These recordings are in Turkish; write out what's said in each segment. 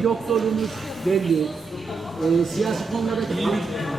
tıbbi doktorluğunuz belli. Ee, siyasi konulardaki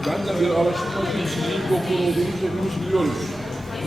Ben de bir araştırmacıyım. Sizin doktor olduğunuzu hepimiz biliyoruz.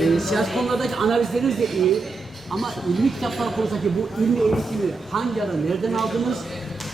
e, siyasi konulardaki analizleriniz de iyi. Ama ilmi kitaplar konusundaki bu ilmi eğitimi hangi ara, nereden aldınız?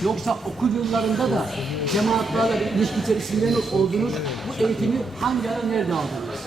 Yoksa okul yıllarında da cemaatlerle bir ilişki içerisinde mi oldunuz? Bu eğitimi hangi ara, nerede aldınız?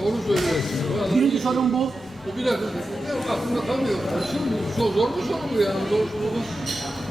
Doğru söylüyorsun. Bu Birinci sorun bu. Bu bir dakika. Aklımda kalmıyor. Şimdi zor, zor mu soru bu yani? Zor soru.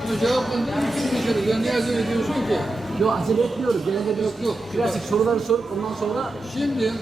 Bunu cevaplandırır mısın dışarı? Ya niye acele ediyorsun ki? Yok acele etmiyorum. Genelde Yok, yok. klasik soruları sorup ondan sonra Şimdi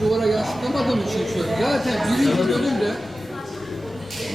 duvara yansıtamadığım için söylüyorum. Zaten birinci bölümde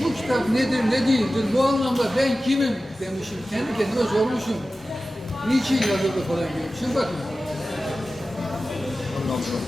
bu kitap nedir, ne değildir, bu anlamda ben kimim demişim. Kendi kendime sormuşum. Niçin yazıldı falan diyorum. Şimdi bakın.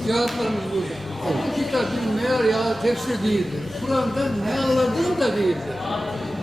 Cevaplarımız burada. Bu kitap bir meğer ya tefsir değildir. Kur'an'dan ne anladığım da değildir.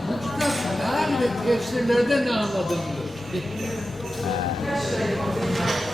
Bu kitap meal ve tefsirlerden ne anladığımdır.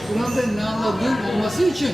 Kur'an'dan ne anladığım olması için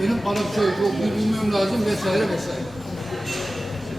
benim Arapçayı çok iyi bilmem lazım vesaire vesaire.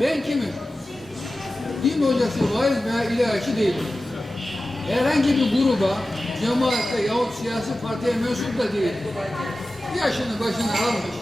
Ben kimim? Din hocası, vaiz veya ilahiyatçı değilim. Herhangi bir gruba, cemaate yahut siyasi partiye mensup da değilim. Yaşını başına almış,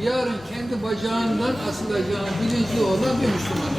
yarın kendi bacağından asılacağını bilinci olan bir Müslüman.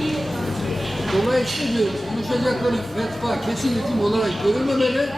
Dolayısıyla diyorum, konuşacakları fetva kesin hüküm olarak görülmemeli.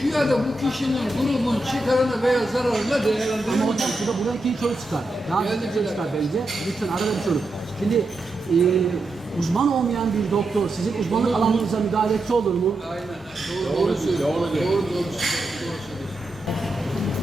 Şu ya da bu kişinin grubun çıkarını veya zararıyla ama değerlendirilmeli. hocam şurada buradan ikinci soru çıkar. Daha Geldi bir soru çıkar bence. Lütfen arada bir soru. Şimdi e, uzman olmayan bir doktor sizin uzmanlık alanınıza müdahale etse olur mu? Aynen. Doğru, doğru söylüyor. devam Doğru, edelim. doğru, doğru söylüyor.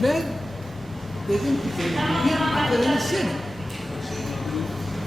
Ben dedim ki bir akademisyenim.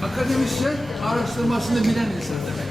Akademisyen araştırmasını bilen insan demek.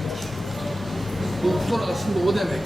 Doktor aslında o demek.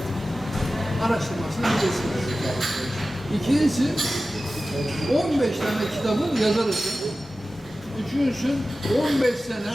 Araştırmasını bilesin. İkincisi 15 tane kitabın yazarısın. Üçüncüsü 15 sene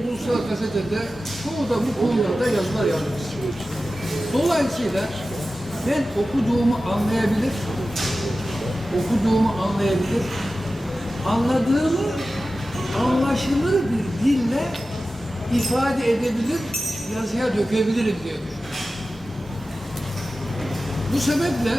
ulusal gazetede çoğu da bu konularda yazılar yazmış. Dolayısıyla ben okuduğumu anlayabilir, okuduğumu anlayabilir, anladığımı anlaşılır bir dille ifade edebilir, yazıya dökebilirim diye. Bu sebeple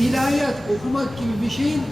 ilahiyat okumak gibi bir şeyin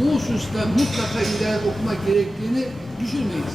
bu hususta mutlaka ilahiyat okumak gerektiğini düşünmeyiz.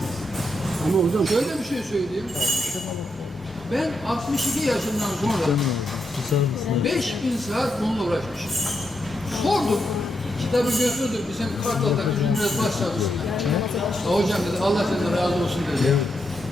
Ama hocam Şöyle bir şey söyleyeyim. Ben 62 yaşından sonra 5000 saat bununla uğraşmışım. Sordum. Kitabı götürdüm bizim Kartal'da bizim biraz başsavcısına. Hocam dedi Allah senden razı olsun dedi.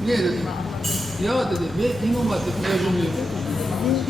Niye dedim? Ya dedi ve İmam Hatip mezunuyum.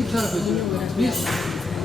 İtiraf ediyorum. Biz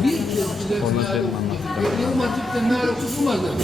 bir kez bile meal okumadık. Ve İmam Hatip'te meal okutulmaz dedi.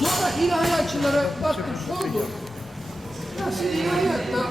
Sonra ilahiyatçılara baktım sordum. Ya siz ilahiyatta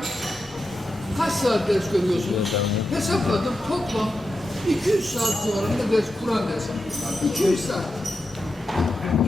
kaç saat ders görüyorsunuz? Hesapladım toplam 200 saat civarında ders Kur'an dersi. 200 saat.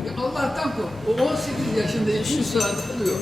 Ya Allah'tan kork. O 18 yaşında 200 saat alıyor.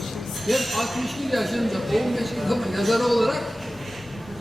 Ben 61 yaşında 55 yılında yazarı olarak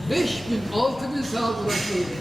5000, 6000 saat uğraşıyorum.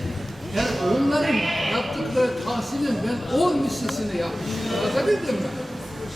Yani onların yaptıkları tahsilin ben 10 mislisini yapmışım. Anlatabildim mi?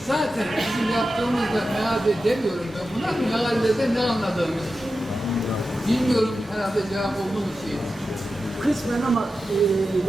Zaten bizim yaptığımızda meal demiyorum ben. Buna meallerde ne anladığımız. Bilmiyorum herhalde cevap oldu mu şey. kısmen ama e,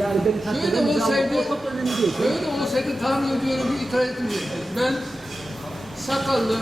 yani beni takdir Şöyle edemeyeceğim ama olsaydı, o çok önemli değil. şöyle olsaydı tahmin ediyorum bir ithal etmeyecektim. Ben sakallı,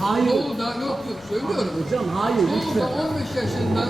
Hayır. doğuda yok yok söylüyorum. Hocam hayır Doğuda lütfen. 15 yaşında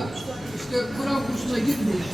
işte Kur'an kursuna gitmiş.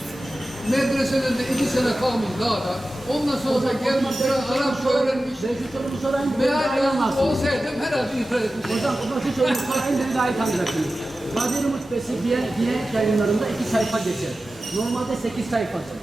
Medresede de iki sene kalmış dağda. Ondan sonra da gelmiş biraz Arapça öğrenmiş. Şu sorumu sorayım. beni Meğer anlarsınız. olsaydım herhalde ithal etmiş. Hocam o şu sorumu sorayım beni daha iyi tanıyacaksınız. Kadir Mutbesi diye Diyanet yayınlarında iki sayfa geçer. Normalde sekiz sayfası.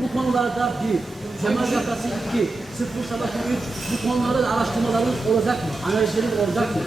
Bu konularda bir, Cemal Yakası iki, Sıfır Savaşı üç, bu konularda da araştırmalarınız olacak mı? Analizleriniz olacak mı?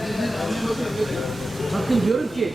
Bakın diyorum ki,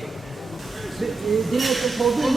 e, Diyanet'te sorduğum.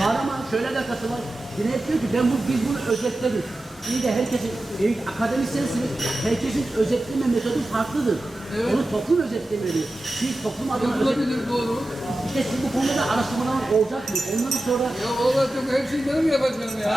Var ama şöyle alakası var. Diyanet diyor ki ben bu, biz bunu özetledik. İyi de herkesin, e, akademisyensiniz, herkesin özetleme metodu farklıdır. Evet. Onu toplum özetlemeli. Siz toplum adına özetlemeli. Doğru. İşte siz bu konuda da araştırmalar olacak mı? Ondan sonra Ya çok hepsini benim yapacağım ya.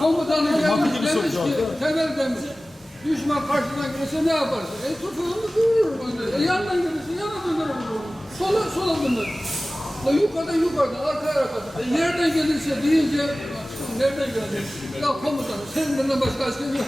Komutanı gelmiş demiş ki temel demiş. Düşman karşına gelirse ne yaparsın? E tutuğunu dururum. E yandan gelirse yana dönerim. Sola sola mı? La yukarıda yukarıda, arka arkada. E, nereden gelirse deyince, nereden gelecek? Ya komutan, senin benden başka asker yok.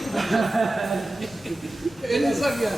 Elini sak ya.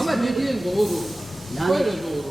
Ama dediğin doğru. Yani- Böyle doğru.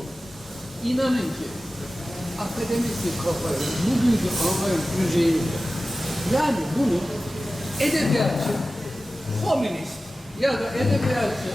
İnanın ki, akademik bir kafayla, bugünkü anlayış düzeyinde, yani bunu edebiyatçı, komünist ya da edebiyatçı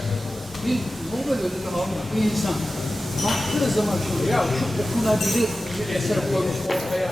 bir Nobel ödülü almış bir insan baktığı zaman şunu ya şu okunabilir bir eser koymuş ortaya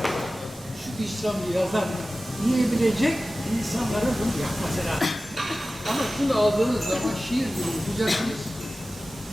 şu İslam'ı yazar diyebilecek insanların bunu yapması lazım. Ama şunu aldığınız zaman şiir gibi okuyacaksınız.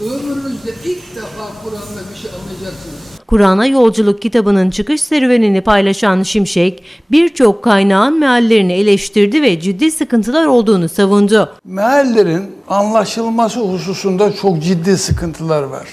Ömrünüzde ilk defa Kur'an'da bir şey anlayacaksınız. Kur'an'a Yolculuk kitabının çıkış serüvenini paylaşan Şimşek, birçok kaynağın meallerini eleştirdi ve ciddi sıkıntılar olduğunu savundu. Meallerin anlaşılması hususunda çok ciddi sıkıntılar var.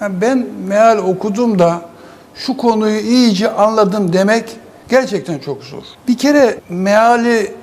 Yani ben meal okudum da şu konuyu iyice anladım demek gerçekten çok zor. Bir kere meali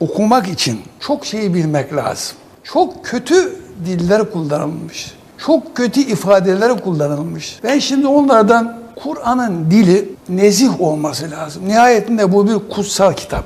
okumak için çok şeyi bilmek lazım. Çok kötü diller kullanılmış. Çok kötü ifadeler kullanılmış. Ben şimdi onlardan Kur'an'ın dili nezih olması lazım. Nihayetinde bu bir kutsal kitap.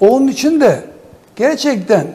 Onun için de gerçekten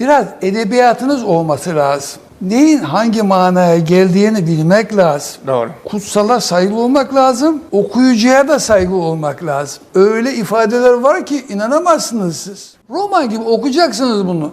biraz edebiyatınız olması lazım. Neyin hangi manaya geldiğini bilmek lazım. Doğru. Kutsala saygı olmak lazım, okuyucuya da saygı olmak lazım. Öyle ifadeler var ki inanamazsınız siz. Roman gibi okuyacaksınız bunu.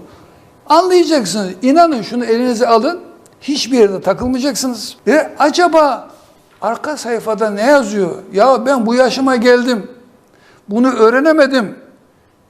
Anlayacaksınız. İnanın şunu elinize alın. Hiçbir yerde takılmayacaksınız. Ve acaba arka sayfada ne yazıyor? Ya ben bu yaşıma geldim. Bunu öğrenemedim.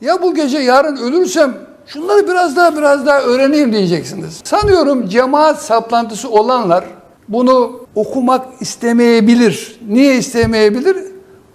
Ya bu gece yarın ölürsem şunları biraz daha biraz daha öğreneyim diyeceksiniz. Sanıyorum cemaat saplantısı olanlar bunu okumak istemeyebilir. Niye istemeyebilir?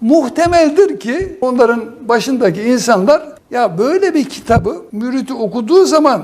Muhtemeldir ki onların başındaki insanlar ya böyle bir kitabı müriti okuduğu zaman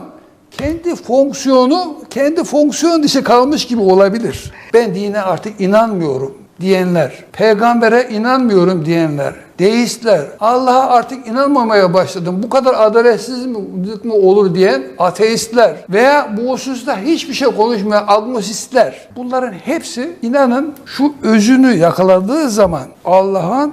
kendi fonksiyonu, kendi fonksiyon dışı kalmış gibi olabilir. Ben dine artık inanmıyorum diyenler, peygambere inanmıyorum diyenler, deistler, Allah'a artık inanmamaya başladım. Bu kadar adaletsizlik mi olur diyen ateistler veya bu hususta hiçbir şey konuşmayan agnosistler. Bunların hepsi inanın şu özünü yakaladığı zaman Allah'ın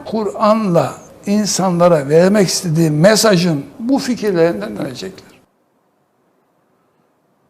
Kur'an'la insanlara vermek istediği mesajın bu fikirlerinden dönecekler.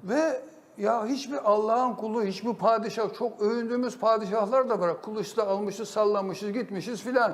Ve ya hiçbir Allah'ın kulu, hiçbir padişah, çok övündüğümüz padişahlar da var. Kılıçla almışız, sallamışız, gitmişiz filan.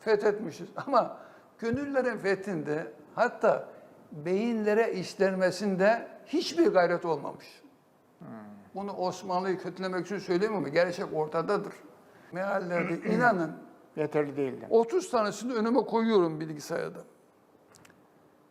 Fethetmişiz. Ama gönüllerin fethinde, hatta beyinlere işlenmesinde hiçbir gayret olmamış. Bunu Osmanlı'yı kötülemek için söylemiyorum. Gerçek ortadadır. Meallerde inanın Yeterli değildi. 30 tanesini önüme koyuyorum bilgisayarda.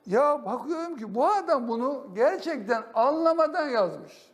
Ya bakıyorum ki bu adam bunu gerçekten anlamadan yazmış.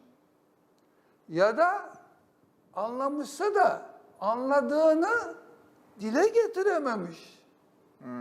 Ya da anlamışsa da anladığını dile getirememiş.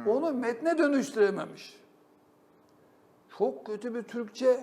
Onu metne dönüştürememiş. Çok kötü bir Türkçe,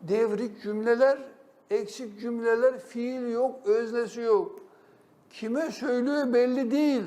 devrik cümleler, eksik cümleler, fiil yok, öznesi yok. Kime söylüyor belli değil.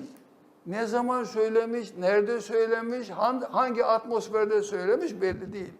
Ne zaman söylemiş, nerede söylemiş, han- hangi atmosferde söylemiş belli değil.